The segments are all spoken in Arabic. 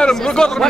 سالم بالقطر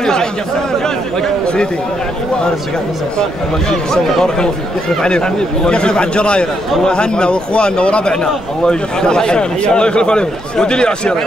سيدي هذا اللي قاعد نصر الله يجزيك بارك الله فيك. يخلف عليكم. يخلف عن جرايرنا واهلنا وإخواننا وربعنا. الله يخلف عليهم ودي لي عسير